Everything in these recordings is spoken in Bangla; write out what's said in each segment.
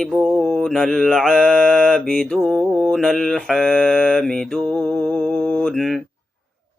التائبون العابدون الحامدون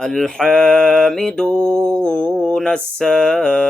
الحامدون السائحون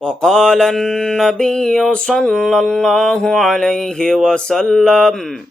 وقال النبي صلى الله عليه وسلم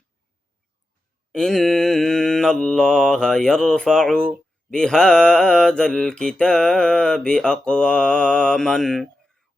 إن الله يرفع بهذا الكتاب أقواما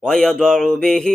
ويضع به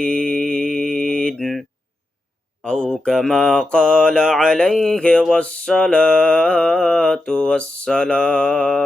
آخرين أو كما قال عليه والصلاة والسلام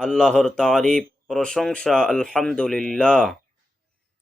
আল্লাহর তারিফ প্রশংসা আলহামদুলিল্লাহ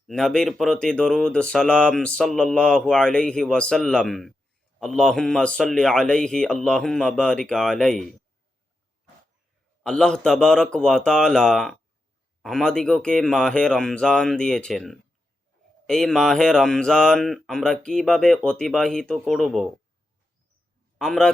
নবীর প্রতি দরুদ সালাম সাল্লাল্লাহু আলাইহি ওয়াসাল্লাম। আল্লাহুম্মা সাল্লি আলাইহি, আল্লাহুম্মা বারিক আলাই। আল্লাহ তাবারক ওয়া তাআলা আমাদিগকে মাহে রমজান দিয়েছেন। এই মাহে রমজান আমরা কীভাবে অতিবাহিত করব? আমরা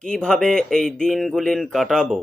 কীভাবে এই দিনগুলিন কাটাবো?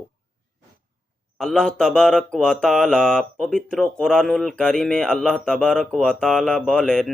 আল্লাহ তাবারক ওয়াতালা পবিত্র কোরআনুল কারিমে আল্লাহ তাবারক ওয়াতালা বলেন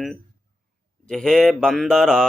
যে, হে বান্দারা,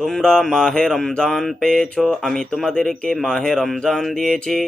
তোমরা মাহে রমজান পেয়েছ, আমি তোমাদেরকে মাহে রমজান দিয়েছি।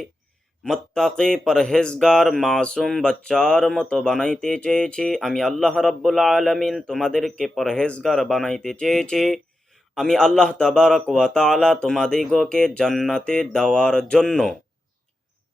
মোত্তাকি পরহেজগার, মাসুম বাচ্চার মতো বানাইতে চেয়েছি। আমি আল্লাহ রব্বুল আলমিন তোমাদেরকে পরহেজগার বানাইতে চেয়েছি। আমি আল্লাহ তাবারক ওয়াতালা তোমাদিগকে জান্নাতে দেওয়ার জন্য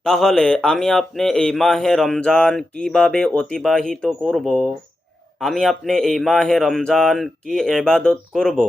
তাহলে আমি আপনি এই মাহে রমজান কিভাবে অতিবাহিত করব আমি আপনি এই মাহে রমজান কি এবাদত করব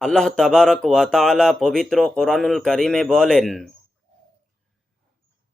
আল্লাহ তাবারক ওয়াতালা পবিত্র কোরআনুল করিমে বলেন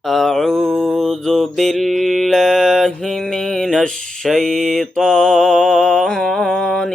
أعوذ بالله من الشيطان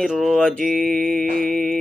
الرجيم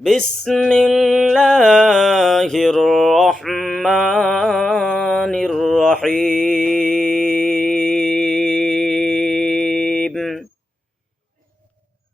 بسم الله الرحمن الرحيم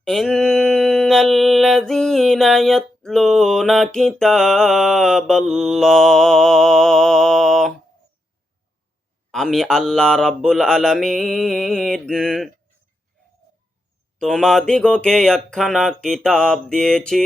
إن الذين يتلون كتاب الله আমি আল্লাহ রাব্বুল আলামিন তোমাদিগকে একখানা কিতাব দিয়েছি।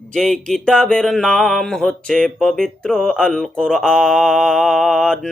যেই কিতাবের নাম হচ্ছে পবিত্র আল কোরআন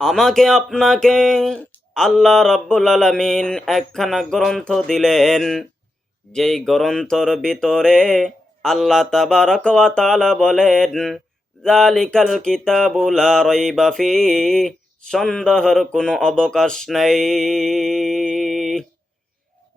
আমাকে আপনাকে আল্লাহ রাব্বুল আলামিন একখানা গ্রন্থ দিলেন। যেই গ্রন্থর ভিতরে আল্লাহ তাবারক ওয়া তাআলা বলেন জালিকাল কিতাবুলা রাইবা ফি, সন্দেহের কোনো অবকাশ নেই।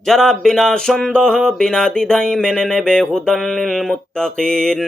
যারা বিনা সন্দেহ, বিনা দ্বিধাই মেনে নেবে হুদাল্লিল মুত্তাকিন।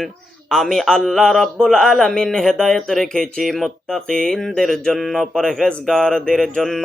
আমি আল্লাহ রাব্বুল আলামিন হেদায়েত রেখেছি মুত্তাকিনদের জন্য, পরহেজগারদের জন্য।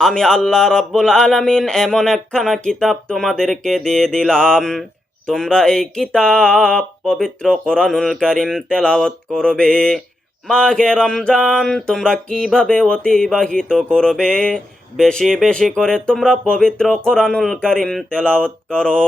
আমি আল্লাহ রাব্বুল আলামিন এমন একখানা কিতাব তোমাদেরকে দিয়ে দিলাম। তোমরা এই কিতাব পবিত্র কোরআনুল কারিম তেলাওয়াত করবে। মাঘে রমজান তোমরা কীভাবে অতিবাহিত করবে? বেশি বেশি করে তোমরা পবিত্র কোরআনুল করিম তেলাওত করো।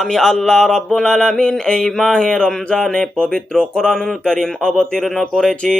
আমি আল্লাহ রাব্বুল আলামিন এই মাহে রমজানে পবিত্র কোরআনুল করিম অবতীর্ণ করেছি।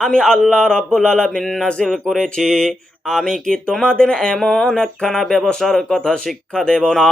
আমি আল্লাহ রাব্বুল আলামিন নাজিল করেছি। আমি কি তোমাদের এমন একখানা ব্যবসার কথা শিক্ষা দেব না?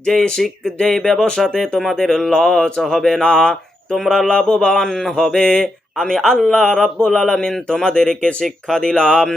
যেই শিক, যেই ব্যবসাতে তোমাদের লস হবে না, তোমরা লাভবান হবে। আমি আল্লাহ রাব্বুল আলামিন তোমাদেরকে শিক্ষা দিলাম।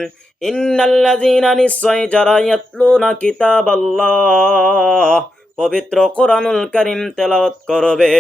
ইন্নাল্লাযীনা নিশ্চয় যারা ইয়াতলুনা কিতাবাল্লাহ, পবিত্র কোরআনুল কারীম তেলাওয়াত করবে।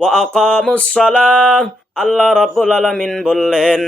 ওয়া আকামুস সালাহ, আল্লাহ রাব্বুল আলামিন বললেন,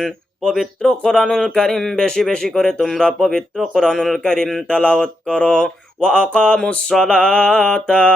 পবিত্র কোরআনুল কারীম বেশি বেশি করে তোমরা পবিত্র কোরআনুল কারীম তেলাওয়াত করো। ওয়া আকামুসলাতা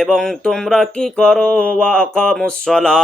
এবং তোমরা কি করো? ওয়া আকামুসলা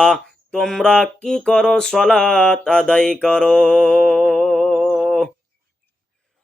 তোমরা কি করো? সলাত আদায় করো।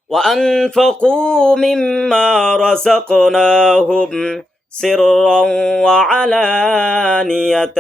وأنفقوا مما رزقناهم سرا وعلانية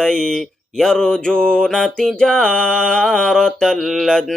يرجون تجارة لن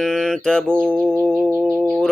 تبور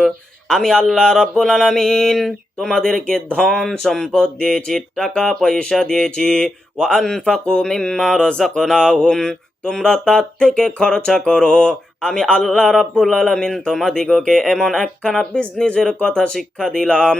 আমি আল্লাহ রাব্বুল আলামিন তোমাদেরকে ধন সম্পদ দিয়েছি টাকা পয়সা দিয়েছি ওয়া আনফাকু মিম্মা রাযাকনাহুম তোমরা তার থেকে খরচা করো আমি আল্লাহ রাব্বুল আলামিন তোমাদিগকে এমন একখানা বিজনেসের কথা শিক্ষা দিলাম,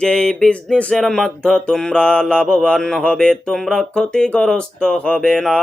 যেই বিজনেসের মাধ্যমে তোমরা লাভবান হবে, তোমরা ক্ষতিগ্রস্ত হবে না।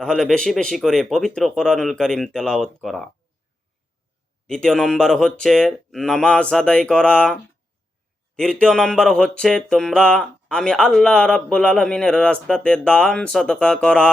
তাহলে বেশি বেশি করে পবিত্র কোরআনুল করিম তেলাওয়াত করা। দ্বিতীয় নম্বর হচ্ছে নামাজ আদায় করা। তৃতীয় নম্বর হচ্ছে তোমরা, আমি আল্লাহ রাব্বুল আলমিনের রাস্তাতে দান সদকা করা।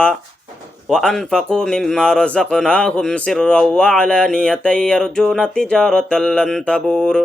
وأنفقوا مما رزقناهم سرا وعلانية يرجون تجارة لن تبور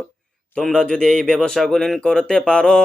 তোমরা যদি এই ব্যবসাগুলি করতে পারো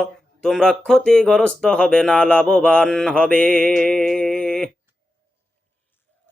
তোমরা ক্ষতিগ্রস্ত হবে না লাভবান হবে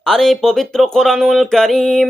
আর এই পবিত্র কোরআনুল কারিম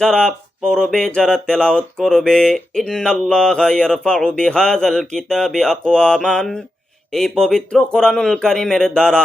যারা পড়বে যারা তেলাওয়াত করবে ইন্নাল্লাহা ইয়ারফাউ বিহাযাল কিতাবি আকওয়ামান এই পবিত্র কোরআনুল কারিমের দ্বারা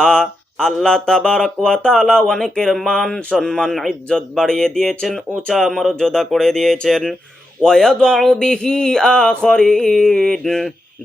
আল্লাহ তাবারক ওয়া অনেকের মান, সম্মান, ইজ্জত বাড়িয়ে দিয়েছেন, উঁচা মর্যাদা করে দিয়েছেন।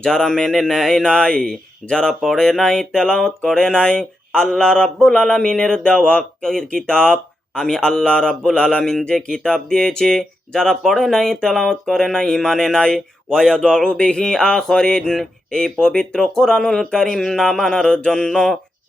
যারা মেনে নেয় নাই, যারা পড়ে নাই, তেলাওয়াত করে নাই, আল্লাহ রাব্বুল আলামিনের দেওয়া কিতাব, আমি আল্লাহ রাব্বুল আলামিন যে কিতাব দিয়েছি, যারা পড়ে নাই, তেলাওয়াত করে নাই মানে নাই। বিহি আখরিন, এই পবিত্র কোরআনুল কারীম না মানার জন্য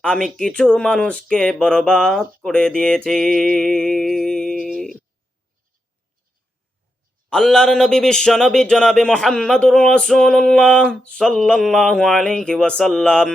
আমি কিছু মানুষকে বরবাদ করে দিয়েছি আল্লাহর নবী বিশ্ব নবী জনাবে মোহাম্মদুর রাসূলুল্লাহ সাল্লাল্লাহু আলাইহি ওয়াসাল্লাম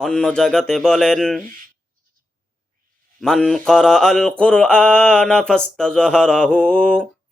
অন্য জায়গাতে বলেন মান করা আল কুরআন ফাস্তাজহারাহু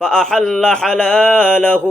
فأحل حلاله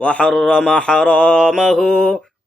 وحرم حرامه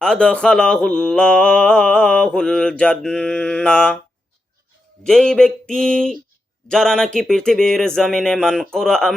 আদখালাহুল্লাহুল জান্নাহ যেই ব্যক্তি, যারা নাকি পৃথিবীর জমিনে মান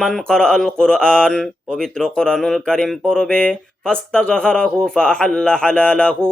মান আল কোরআন, পবিত্র কোরআনুল কারিম পড়বে ফাস্তা জহারাহু ফাহাল্লা হালালাহু,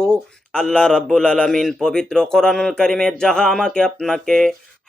আল্লাহ রাব্বুল আলামিন পবিত্র কোরআনুল কারিমের যাহা আমাকে আপনাকে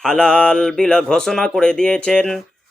হালাল বিলা ঘোষণা করে দিয়েছেন,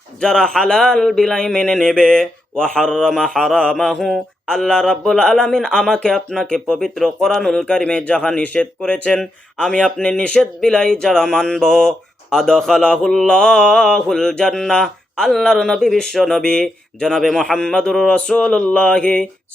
যারা হালাল বিলাই মেনে নেবে, ওয়া হাররামা হারামাহু আল্লাহ রাব্বুল আলামিন আমাকে আপনাকে পবিত্র কোরআনুল কারিমে যাহা নিষেধ করেছেন, আমি আপনি নিষেধ বিলাই যারা মানব। আদখালাহুল্লাহুল জান্নাহ, আল্লাহর নবী, বিশ্ব নবী, জনাবে মোহাম্মদুর রসুল্লাহ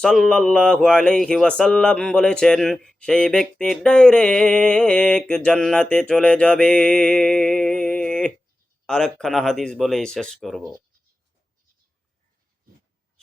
সাল্লাল্লাহু আলাইহি ওয়াসাল্লাম বলেছেন, সেই ব্যক্তি ডাইরেক্ট জান্নাতে চলে যাবে। আরেকখানা হাদিস বলেই শেষ করব।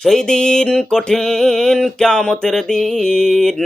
সেই দিন কঠিন কামতের দিন।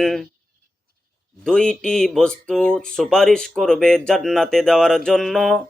দুইটি বস্তু সুপারিশ করবে জান্নাতে দেওয়ার জন্য।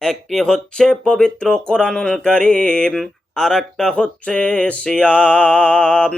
একটি হচ্ছে পবিত্র কোরআনুল কারিম আর একটা হচ্ছে সিয়াম।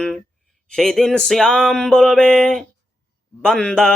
সেই দিন সিয়াম বলবে, বান্দা,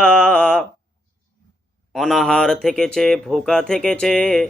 অনাহার থেকেছে, ভুকা থেকেছে।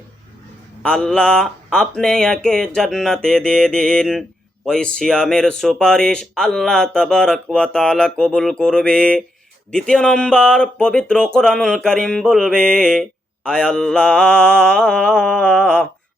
আল্লাহ আপনি একে জান্নাতে দিয়ে দিন। ওই সিয়ামের সুপারিশ আল্লাহ ওয়া কবুল করবে। দ্বিতীয় নম্বর, পবিত্র কোরআনুল করিম বলবে, আয় আল্লাহ,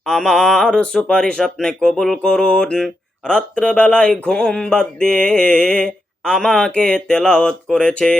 আমার সুপারিশ আপনি কবুল করুন। রাত্রবেলায় ঘুম বাদ দিয়ে আমাকে তেলাওয়াত করেছে।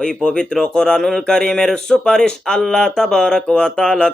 ওই পবিত্র কোরআনুল করিমের সুপারিশ আল্লাহ তাবারক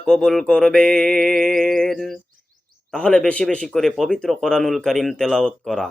কবুল করবেন। তাহলে বেশি বেশি করে পবিত্র কোরআনুল করিম তেলাওয়াত করা।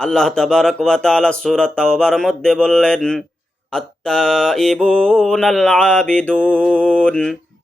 আল্লাহ তাবারক ওয়া তাআলা সূরা তাওবার মধ্যে বললেন আত্তাইবুন আল আবিদুন।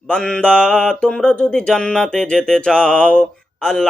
বান্দা, তোমরা যদি জান্নাতে যেতে চাও, আল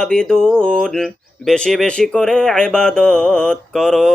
আবিদুন, বেশি বেশি করে ইবাদত করো।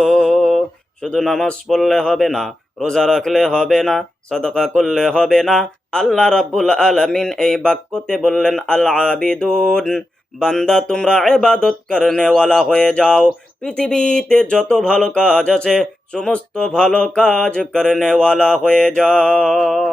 শুধু নামাজ পড়লে হবে না রোজা রাখলে হবে না, সদকা করলে হবে না। আল্লাহ রাব্বুল আলমিন এই বাক্যতে বললেন, আল আবিদুন, বান্দা তোমরা এবাদত কারণেওয়ালা হয়ে যাও। পৃথিবীতে যত ভালো কাজ আছে, সমস্ত ভালো কাজ কারণেওয়ালা হয়ে যাও।